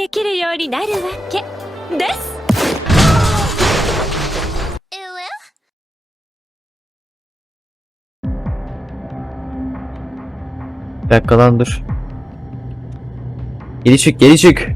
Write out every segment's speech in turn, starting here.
できるようになるわけですえ Bir dakika lan dur. Geri çık geri çık.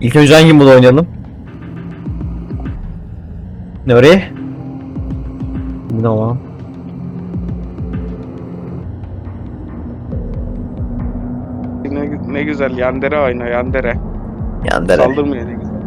İlk önce hangi modu oynayalım? Ne oraya? Bu ne lan? Güzel Yandere oyna Yandere. Yandere. Saldırmıyor ne güzel.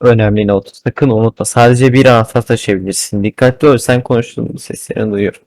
Önemli not. Sakın unutma. Sadece bir anahtar taşıyabilirsin. Dikkatli ol. Sen konuştuğun seslerini duyuyorum.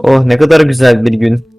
Oh ne kadar güzel bir gün.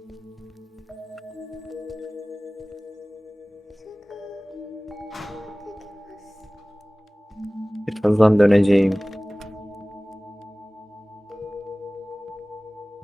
Birazdan döneceğim.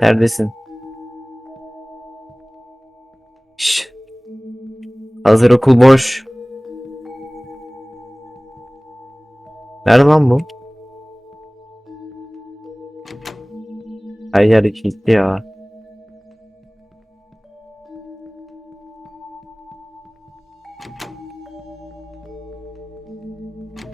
Neredesin? Hazır okul boş. Nerede lan bu? Her yer kilitli ya.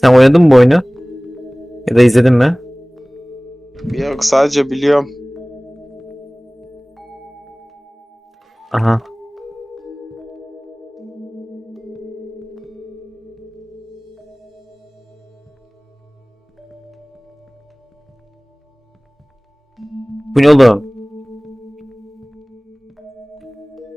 Sen oynadın mı bu oyunu? Ya da izledin mi? Yok sadece biliyorum. Aha. Bu ne oğlum?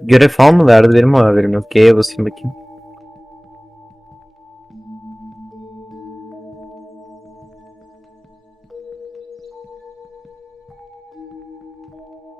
Görev falan mı verdi? Benim haberim yok. G'ye basayım bakayım.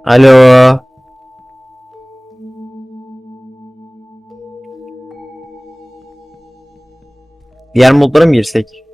Alo. Diğer modlara mı girsek?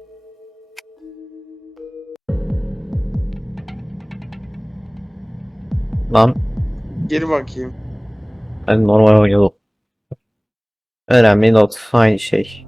Lan Gir bakayım. ben normal oynayalım. Önemli not aynı şey.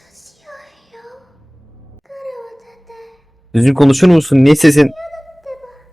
Düzgün konuşur musun? Niye sesin?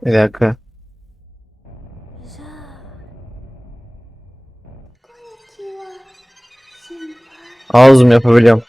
Bir dakika. Ağzım yapabiliyorum.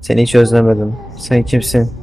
Seni hiç özlemedim. Sen kimsin?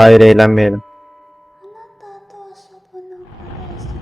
Hayır eğlenmeyelim.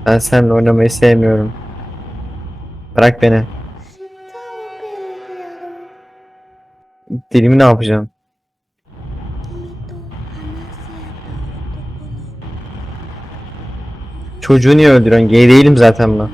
Ben seninle oynamayı sevmiyorum. Bırak beni. Dilimi ne yapacağım? Çocuğu niye öldürüyorsun? Gay değilim zaten ben.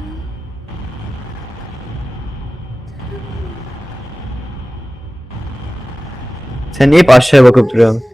Sen niye hep aşağıya bakıp duruyorsun?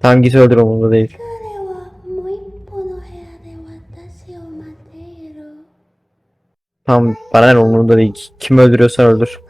Tamam git öldür umurumda değil. Tamam bana ne umurumda değil. Kim öldürüyorsan öldür.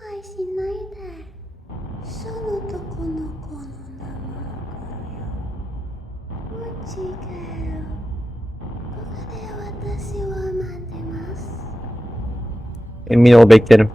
Emin ol beklerim.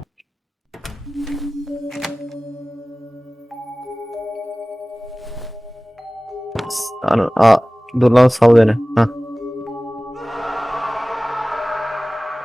S- Ana, a, dur lan sal beni. Hah.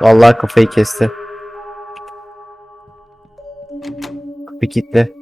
Vallahi kafayı kesti. Kapı kilitli.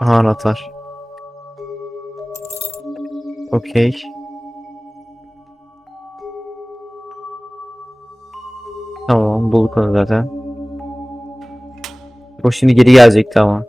Aha anahtar. Okey. Tamam bulduk onu zaten. O şimdi geri gelecekti ama.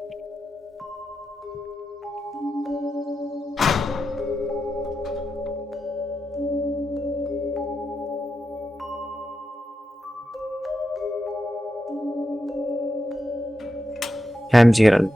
Herhalde.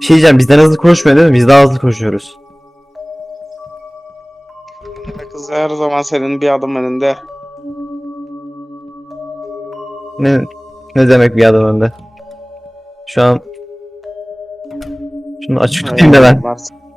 Bir şey diyeceğim bizden hızlı koşmuyor değil mi? Biz daha hızlı koşuyoruz. Kız her zaman senin bir adım önünde. Ne ne demek bir adım önde? Şu an şunu açık tutayım da ben. Varsın.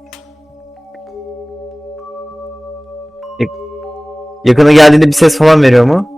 Yakına geldiğinde bir ses falan veriyor mu?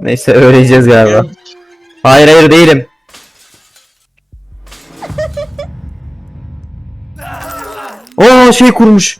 Neyse öğreneceğiz galiba. Hayır hayır değilim. Oo şey kurmuş.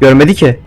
Görmedi ki.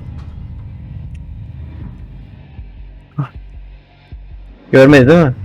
Görmedi değil mi?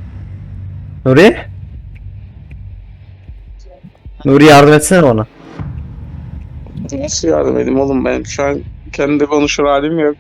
Nuri? Nuri yardım etsene bana. Nasıl yardım edeyim oğlum benim şu an kendi konuşur halim yok.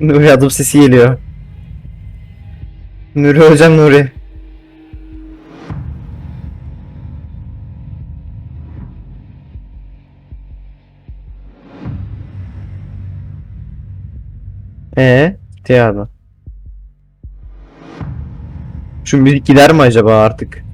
Nuri adım sesi geliyor. Nuri hocam Nuri. Ee, gitti abi. Şu müzik gider mi acaba artık?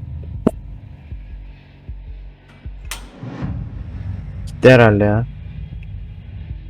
Gitti herhalde ya.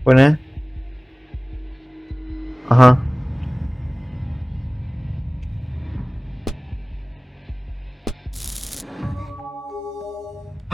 Bu ne? Aha.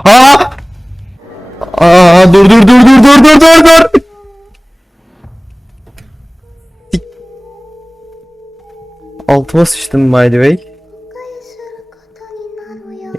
Aa! Aa dur dur dur dur dur dur dur dur. Altıma sıçtım by the way.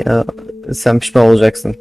Ya sen pişman olacaksın.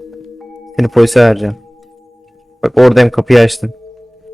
Seni polise vereceğim. Bak oradayım kapıyı açtım.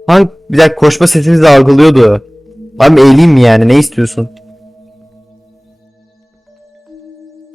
Abi bir dakika koşma sesini de algılıyordu. Abi eğileyim mi yani ne istiyorsun?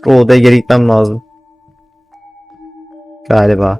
O odaya geri gitmem lazım. Galiba.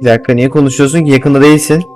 Bir dakika niye konuşuyorsun ki yakında değilsin.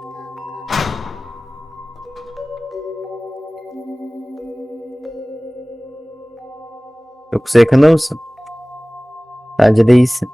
Yoksa yakında mısın? Bence değilsin.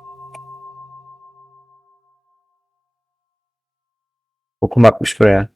Okumakmış buraya.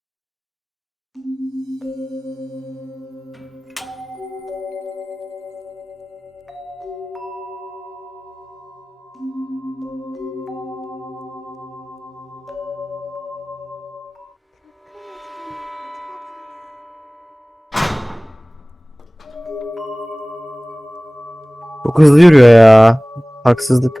Çok hızlı yürüyor ya. Haksızlık.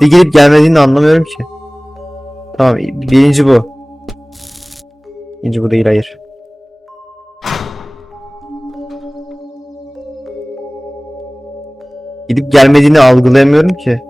Bir gelip gelmediğini anlamıyorum ki. Tamam birinci bu. İkinci bu değil hayır. Gidip gelmediğini algılayamıyorum ki.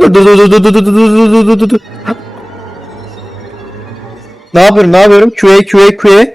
Dur dur dur dur dur dur dur dur dur dur. Ne yapıyorum ne yapıyorum? QA QA QA.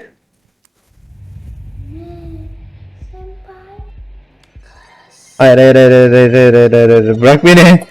Hayır hayır hayır hayır hayır hayır hayır hayır hayır bırak beni. 1 2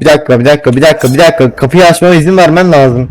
Bir dakika bir dakika bir dakika bir dakika kapıyı açmama izin vermen lazım.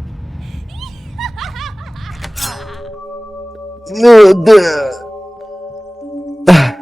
Ah,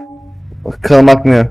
Bakalım akmıyor.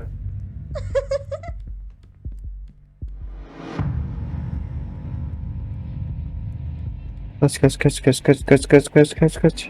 Kaç kaç kaç kaç kaç kaç kaç kaç kaç kaç.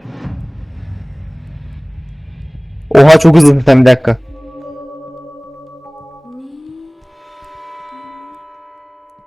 Oha çok hızlı sen bir dakika.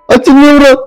Açılmıyor bura.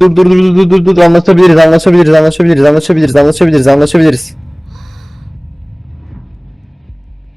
Dur dur dur dur dur dur anlaşabiliriz anlaşabiliriz anlaşabiliriz anlaşabiliriz anlaşabiliriz anlaşabiliriz.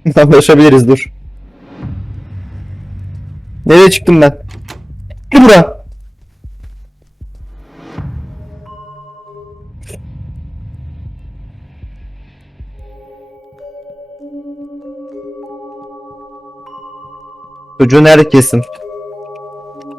Anlaşabiliriz dur. Nereye çıktım ben? Gel bura. Çocuğu nerede kesin?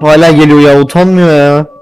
Hala geliyor ya utanmıyor ya.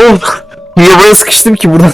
Oğlum yabaya sıkıştım ki buradan.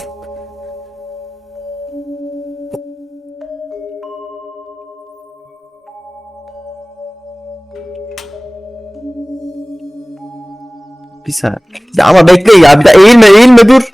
Bir saniye. Ya ama bekle ya bir de eğilme eğilme dur.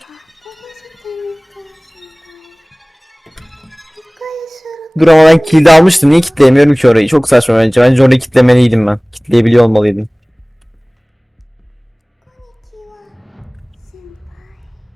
Dur ama ben kilidi almıştım. Niye kitleyemiyorum ki orayı? Çok saçma bence. Bence orayı kitlemeliydim ben. Kitleyebiliyor olmalıydım.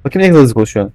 Bakayım ne kadar hızlı koşuyor.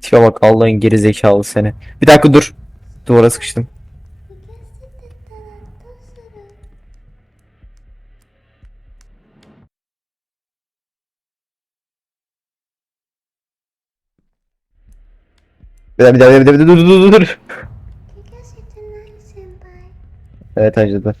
Tipe bak Allah'ın geri zekalı seni. Bir dakika dur. Duvara sıkıştım. Bir daha bir daha bir daha bir daha dur dur dur dur. Evet acıdı.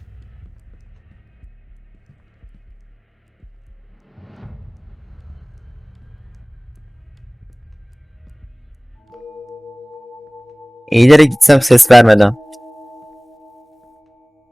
Eğilerek gitsem ses vermeden.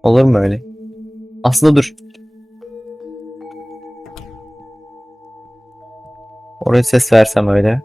Olur mu öyle? Aslında dur. Oraya ses versem öyle.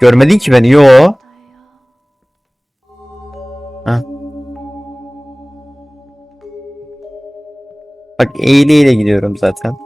Görmedin ki beni. Yo. Ha. Bak eğile eğile gidiyorum zaten.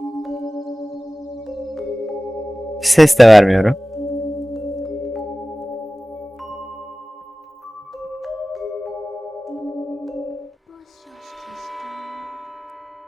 Ses de vermiyorum.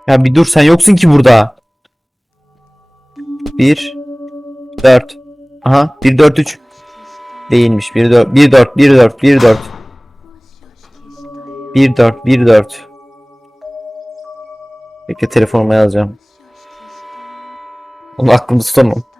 Ya bir dur sen yoksun ki burada. 1 4 Aha 1 4 3 Değilmiş 1 4 1 4 1 4 1 4 1 4 1 4 Bekle telefonuma yazacağım. Onu aklımda tutamam.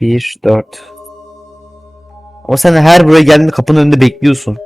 1 4 Ama sen her buraya geldiğinde kapının önünde bekliyorsun.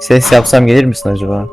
Ses yapsam gelir misin acaba?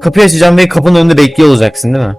Kapıyı açacağım ve kapının önünde bekliyor olacaksın değil mi?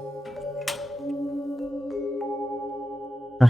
Heh.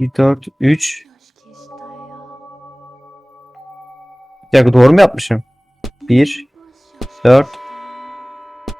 1, 4, 3 Bir dakika doğru mu yapmışım? 1 4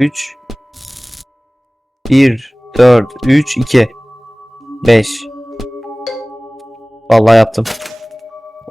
3 1 4 3 2 5 Vallahi yaptım.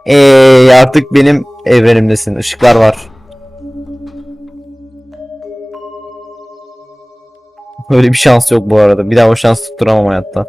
Eee artık benim evrenimdesin. Işıklar var. Böyle bir şans yok bu arada. Bir daha o şans tutturamam hayatta.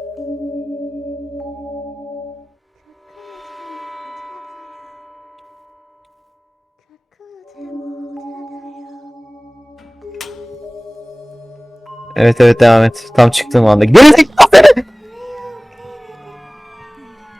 Evet evet devam et. Tam çıktığım anda. Seni!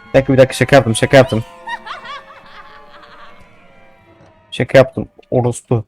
Bir dakika bir dakika şaka yaptım şaka yaptım. Şaka yaptım. Orospu.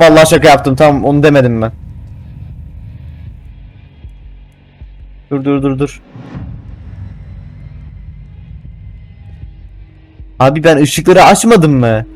Vallahi şaka yaptım. Tamam onu demedim ben. Dur dur dur dur. Abi ben ışıkları açmadım mı?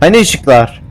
Hani ışıklar?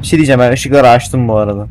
Bir şey diyeceğim ben ışıkları açtım bu arada.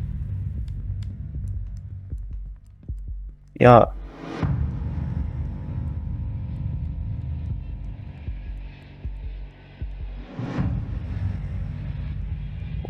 Ya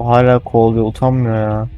O hala kovalıyor utanmıyor ya.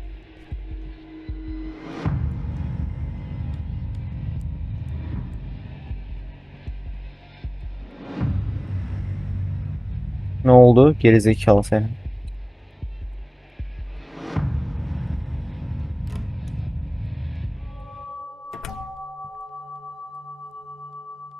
Ne oldu? Gerizekalı seni.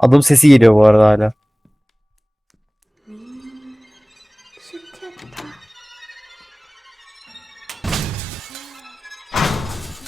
Adım sesi geliyor bu arada hala.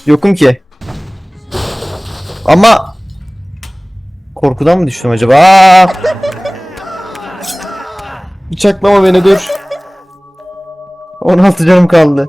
Yokum ki. Ama korkudan mı düştüm acaba? Bıçaklama beni dur. 16 canım kaldı.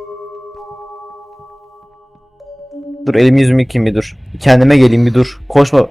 Dur elimi yüzümü yıkayayım bir dur. Kendime geleyim bir dur. Koşma.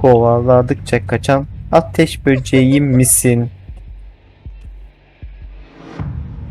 Kovaladıkça kaçan ateş böceğim misin?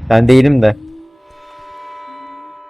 Ben değilim de.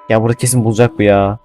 Ya burada kesin bulacak bu ya.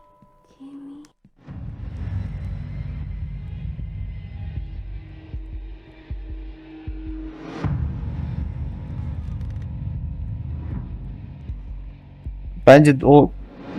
Bence o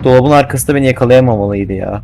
Dolabın arkasında beni yakalayamamalıydı ya.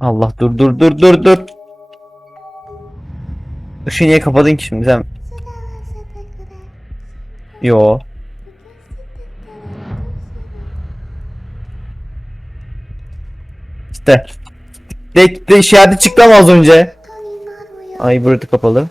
Allah dur dur dur dur dur. Işığı niye kapadın ki şimdi sen? Yo. İşte. De, de işaret çıktı ama az önce. Ay burada kapalı.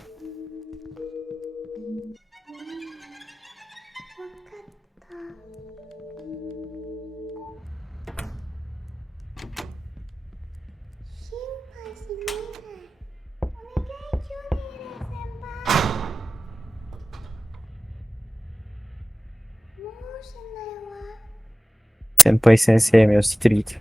Senpai seni sevmiyor. Siktir git.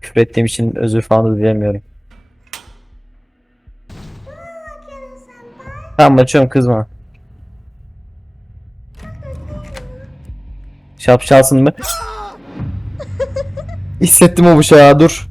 Küfür ettiğim için özür falan da dilemiyorum. Tamam açıyorum kızma. Şapşalsın mı? Hissettim o bıçağı dur.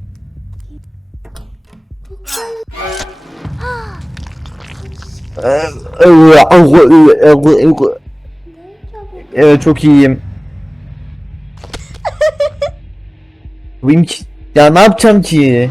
evet çok iyiyim. Ki... Ya ne yapacağım ki?